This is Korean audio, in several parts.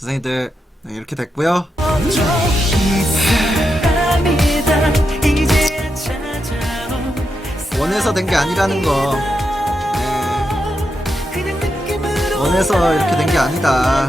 선생님들 네, 이렇게 됐고요. 원해서 된 게 아니라는 거. 네. 원해서 이렇게 된 게 아니다.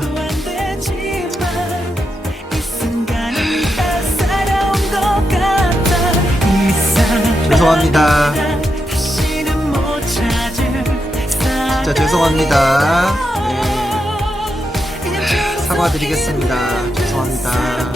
죄송합니다. 진짜 죄송합니다. 네. 사과드리겠습니다. 죄송합니다.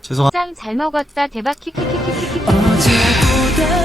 죄송합니다. 짱잘 먹었다 대박 키키키키키키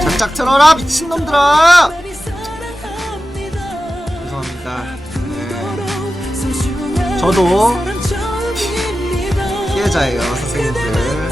작작 틀어라 미친놈들아 죄송합니다 네. 저도 피해자예요 선생님들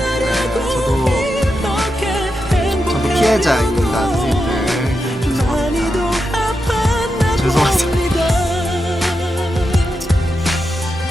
피해자입니다 선생님들. 죄송합니다.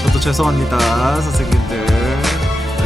저도 죄송합니다 선생님들. 네,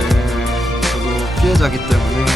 저도 피해자기 때문에.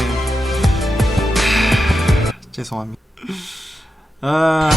죄송합니다. 아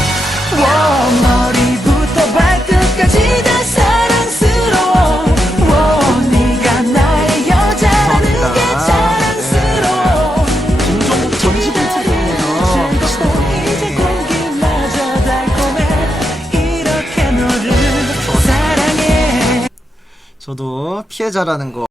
저도 피해자라는 거